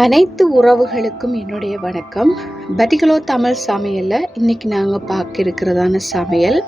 அனைத்து உறவுகளுக்கும் என்னுடைய வணக்கம். பட்டிகளோ தமிழ் சமையலில் இன்றைக்கி நாங்கள் பார்க்க இருக்கிறதான சமையல்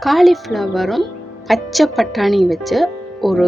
காலிஃப்ளவரும் பச்சை பட்டாணியும் வச்சு ஒரு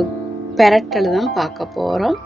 பெரட்டல் தான் பார்க்க போகிறோம்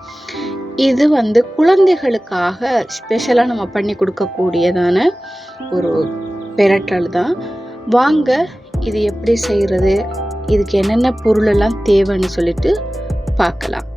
இது வந்து குழந்தைகளுக்காக ஸ்பெஷலாக நம்ம பண்ணி கொடுக்கக்கூடியதான ஒரு பெரட்டல் தான். வாங்க இது எப்படி செய்கிறது இதுக்கு என்னென்ன பொருளெல்லாம் தேவைன்னு சொல்லிட்டு பார்க்கலாம்.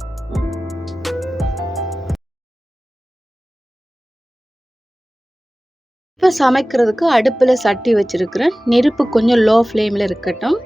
சமைக்கிறதுக்கு அடுப்பில் சட்டி வச்சுருக்கிறேன். நெருப்பு கொஞ்சம் லோ ஃப்ளேமில் இருக்கட்டும்.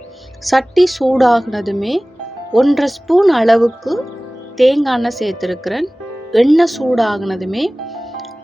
சட்டி சூடாகினதுமே ஒன்றரை ஸ்பூன் அளவுக்கு தேங்காய் எண்ணெய் சேர்த்துருக்கிறேன். எண்ணெய் சூடாகினதுமே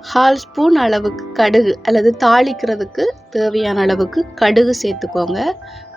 ஹால் ஸ்பூன் அளவுக்கு கடுகு அல்லது தாளிக்கிறதுக்கு தேவையான அளவுக்கு கடுகு சேர்த்துக்கோங்க.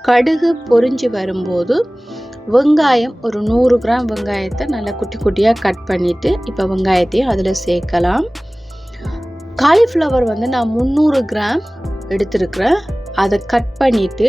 கடுகு பொரிஞ்சு வரும்போது வெங்காயம் ஒரு நூறு கிராம் வெங்காயத்தை நல்லா குட்டி குட்டியாக கட் பண்ணிவிட்டு இப்போ வெங்காயத்தையும் அதில் சேர்க்கலாம். காலிஃப்ளவர் வந்து நான் முந்நூறு கிராம் எடுத்திருக்கிறேன். அதை கட் பண்ணிவிட்டு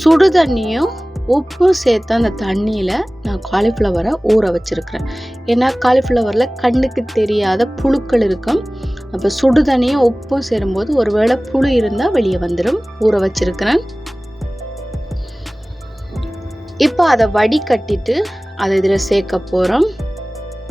சுடு தண்ணியும் உப்பும் சேர்த்து அந்த தண்ணியில் நான் காலிஃப்ளவரை ஊற வச்சுருக்கிறேன். ஏன்னா காலிஃப்ளவரில் கண்ணுக்கு தெரியாத புழுக்கள் இருக்கும். அப்போ சுடு தண்ணியும் உப்பும் சேரும்போது ஒருவேளை புழு இருந்தால் வெளியே வந்துடும் ஊற வச்சுருக்கிறேன். இப்போ அதை வடிகட்டிட்டு அதை இதில் சேர்க்க போகிறோம்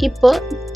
இப்போ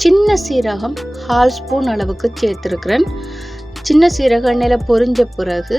சின்ன சீரகம் ஹால் ஸ்பூன் அளவுக்கு சேர்த்துருக்குறேன். சின்ன சீரகம் எண்ணெயில் பொரிஞ்ச பிறகு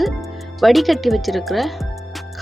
வடிகட்டி வச்சிருக்கிற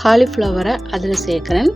காலிஃப்ளவரை அதில் சேர்க்குறேன்.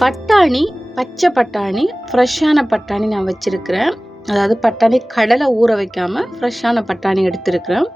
பட்டாணி பச்சை பட்டாணி ஃப்ரெஷ்ஷான பட்டாணி நான் வச்சுருக்கிறேன். அதாவது பட்டாணி கடலை ஊற வைக்காமல் ஃப்ரெஷ்ஷான பட்டாணி எடுத்துருக்கிறேன்.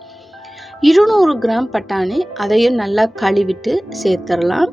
இருநூறு கிராம் பட்டாணி அதையும் நல்லா கழுவிட்டு சேர்த்துடலாம்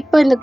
இப்போ இந்த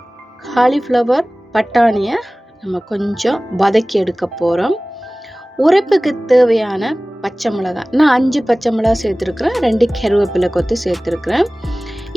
காலிஃப்ளவர் பட்டாணியை நம்ம கொஞ்சம் வதக்கி எடுக்க போகிறோம் உரைப்புக்கு தேவையான பச்சை மிளகாய் நான் அஞ்சு பச்சை மிளகாய் சேர்த்துருக்குறேன் ரெண்டு கருவேப்பிலை கொத்து சேர்த்துருக்குறேன்.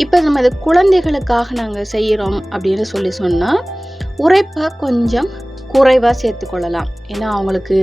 இப்போ நம்ம இது குழந்தைகளுக்காக நாங்கள் செய்கிறோம் அப்படின்னு சொல்லி சொன்னால் உரைப்பை கொஞ்சம் குறைவாக சேர்த்துக்கொள்ளலாம் ஏன்னா அவங்களுக்கு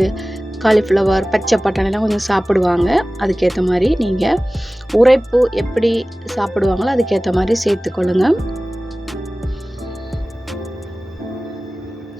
காலிஃப்ளவர் பச்சை பட்டாணிலாம் கொஞ்சம் சாப்பிடுவாங்க. அதுக்கேற்ற மாதிரி நீங்கள் உரைப்பு எப்படி சாப்பிடுவாங்களோ அதுக்கேற்ற மாதிரி சேர்த்துக்கொள்ளுங்கள்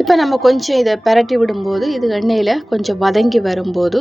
இப்போ நம்ம கொஞ்சம் இதை பரட்டி விடும்போது இது எண்ணெயில் கொஞ்சம் வதங்கி வரும்போது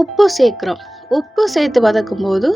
உப்பு சேர்க்குறோம். உப்பு சேர்த்து வதக்கும் போது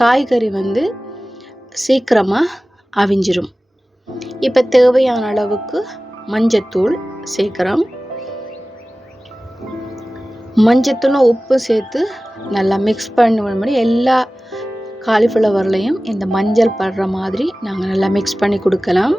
காய்கறி வந்து சீக்கிரமாக அவிஞ்சிரும். இப்போ தேவையான அளவுக்கு மஞ்சத்தூள் சேர்க்குறோம். மஞ்சத்தூளும் உப்பு சேர்த்து நல்லா மிக்ஸ் பண்ணி எல்லா காலிஃப்ளவர்லேயும் இந்த மஞ்சள் படுற மாதிரி நாங்கள் நல்லா மிக்ஸ் பண்ணி கொடுக்கலாம்.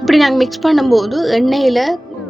இப்படி நாங்கள் மிக்ஸ் பண்ணும்போது எண்ணெயில்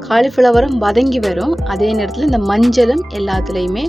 காலிஃப்ளவரும் வதங்கி வரும். அதே நேரத்தில் இந்த மஞ்சளும் எல்லாத்துலேயுமே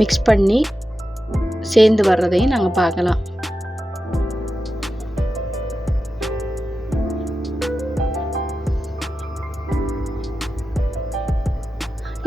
மிக்ஸ் பண்ணி சேர்ந்து வர்றதையும் நாங்கள் பார்க்கலாம்.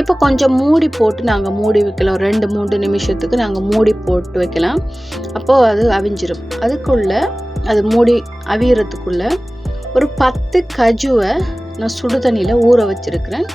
இப்போ கொஞ்சம் மூடி போட்டு நாங்கள் மூடி வைக்கலாம். ரெண்டு மூன்று நிமிஷத்துக்கு நாங்கள் மூடி போட்டு வைக்கலாம். அப்போது அது அவிஞ்சிரும். அதுக்குள்ளே அது மூடி அவியறதுக்குள்ளே ஒரு பத்து கஜுவை நான் சுடு தண்ணியில் ஊற வச்சுருக்கிறேன்.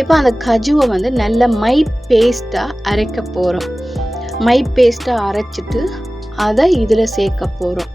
இப்போ அந்த கஜுவை வந்து நல்ல மை பேஸ்ட்டாக அரைக்க போகிறோம் மை பேஸ்ட்டாக அரைச்சிட்டு அதை இதில் சேர்க்க போகிறோம்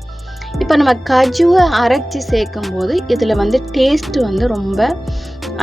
இப்போ நம்ம கஜுவை அரைச்சி சேர்க்கும் போது இதில் வந்து டேஸ்ட்டு வந்து ரொம்ப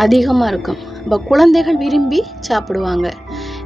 அதிகமாக இருக்கும். இப்போ குழந்தைகள் விரும்பி சாப்பிடுவாங்க.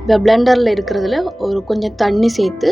இப்போ பிளெண்டரில் இருக்கிறதுல ஒரு கொஞ்சம் தண்ணி சேர்த்து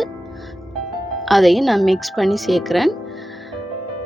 அதையும் நான் மிக்ஸ் பண்ணி சேர்க்குறேன்.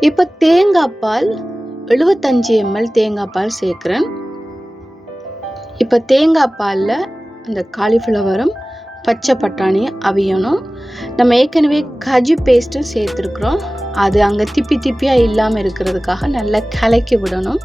இப்போ தேங்காய் பால் எழுபத்தஞ்சி எம்எல் தேங்காய் பால் சேர்க்குறேன். இப்போ தேங்காய் பாலில் அந்த காலிஃப்ளவரும் பச்சை பட்டாணியும் அவியணும். நம்ம ஏற்கனவே கஜு பேஸ்ட்டும் சேர்த்துருக்குறோம். அது அங்கே திப்பி திப்பியாக இல்லாமல் இருக்கிறதுக்காக நல்லா கலக்கி விடணும்.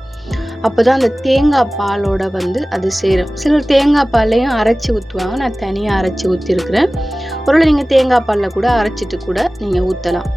அப்போ தான் அந்த தேங்காய் பாலோட வந்து அது சேரும். சிலர் தேங்காய் பாலையும் அரைச்சி ஊற்றுவாங்க நான் தனியாக அரைச்சி ஊற்றிருக்கிறேன் ஒருவேளை நீங்கள் தேங்காய் பாலில் கூட அரைச்சிட்டு கூட நீங்கள் ஊற்றலாம்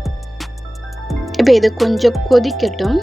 இப்போ இது கொஞ்சம் கொதிக்கட்டும்.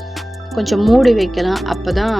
கொஞ்சம் மூடி வைக்கலாம். அப்போ தான்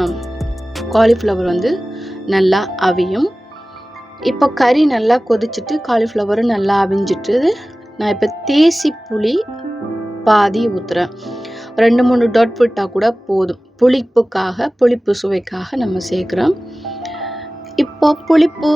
காலிஃப்ளவர் வந்து நல்லா அவியும். இப்போ கறி நல்லா கொதிச்சுட்டு காலிஃப்ளவரும் நல்லா அவிஞ்சிட்டு நான் இப்போ தேசி புளி பாதி ஊற்றுறேன் ரெண்டு மூணு டாட் விட்டால் கூட போதும். புளிப்புக்காக புளிப்பு சுவைக்காக நம்ம சேர்க்குறோம். இப்போ புளிப்பு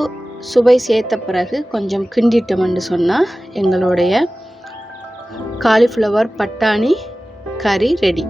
சுவை சேர்த்த பிறகு கொஞ்சம் கிண்டிட்டோம்னு சொன்னால் எங்களுடைய காலிஃப்ளவர் பட்டாணி கறி ரெடி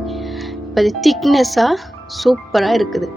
இப்போ அது திக்னஸ்ஸாக சூப்பராக இருக்குது.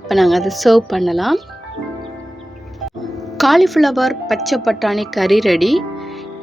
இப்போ நாங்கள் அதை சர்வ் பண்ணலாம். காலிஃப்ளவர் பச்சை பட்டாணி கறி ரெடி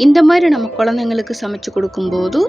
இந்த மாதிரி நம்ம குழந்தைங்களுக்கு சமைச்சு கொடுக்கும்போது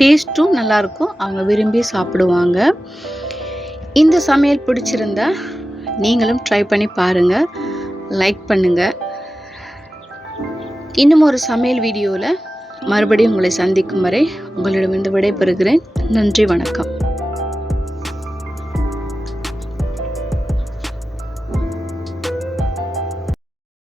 டேஸ்ட்டும் நல்லாயிருக்கும் அவங்க விரும்பி சாப்பிடுவாங்க. இந்த சமையல் பிடிச்சிருந்தா நீங்களும் ட்ரை பண்ணி பாருங்கள் லைக் பண்ணுங்கள் இன்னும் ஒரு சமையல் வீடியோவில் மறுபடியும் உங்களை சந்திக்கும் வரை உங்களிடமிருந்து விடைபெறுகிறேன். நன்றி வணக்கம்.